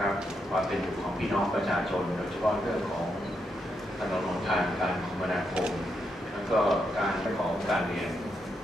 นะครับความเป็นอยู่ของพี่น้องประชาชน โดยเฉพาะเรื่องของถนนหนทางการคมนาคม แล้วก็การของการเรียน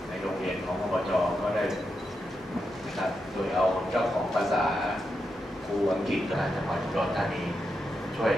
ในโรงเรียนของอบจก็ได้นะครับโดยเอาเจ้าของภาษาครูอังกฤษจากจังหวัดอุดรธานีช่วย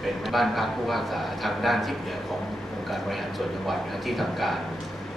เป็นบ้านพักผู้ว่าษาทางด้านทิศเหนือขององค์การบริหารส่วนจังหวัดนะที่ทำการ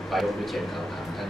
ไปยกวิเชียนเขาคำท่าน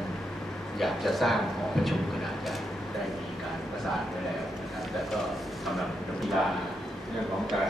อยากจะสร้างหอประชุมขนาดใหญ่ได้มีการประสานไว้แล้วนะครับแต่ก็ำลังดำเนินการเรื่องของการ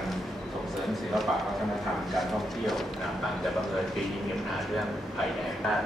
ส่งเสริมศิลปะวัฒนธรรมการท่องเที่ยวต่างแต่บังเอิญปีนี้มีปัญหาเรื่องภัยแล้งด้าน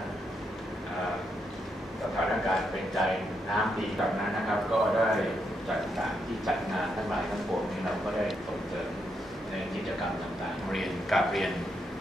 สถานการณ์เป็นใจน้ำดีแบบนั้นนะครับ ก็ได้จัดการที่จัดงานทั้งหลายทั้งปวงนี้เราก็ได้ส่งเสริมในกิจกรรมต่างๆ เรียนกับเรียน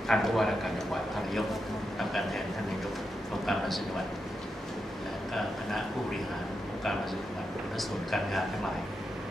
ท่านผู้ว่าราชการจังหวัดท่านนายกทำการแทนท่านนายกองค์การบริหาส่วนจังหวัดและก็คณะผู้บริหารองค์การบริหาส่วนจังหวัดและส่วนการงานทั้งหลาย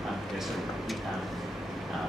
มาในส่วนของที่ทาง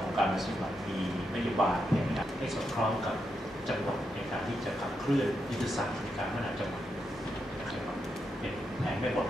องค์การบริหารส่วนจังหวัดมีนโยบายเนี่ยนะครับให้สอดคล้องกับจังหวัดในการที่จะขับเคลื่อนยุทธศาสตร์ในการพัฒนาจังหวัดนะครับเป็นแผนแม่บท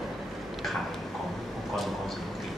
ขายขององค์กรปกครองส่วนท้องถิ่น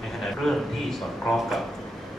ในขณะเรื่องที่สอดคล้องกับ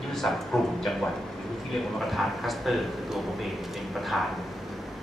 ยุทธศาสตร์กลุ่มจังหวัดหรือที่เรียกว่าประธานคลัสเตอร์คือตัวผมเองเป็นประธาน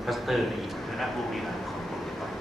คลัสเตอร์ในคณะผู้บริหารของกลุ่มจังหวัด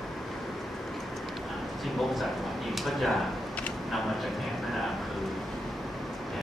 อ่าซึ่งกรมศาสตร์จังหวัดเองก็จะ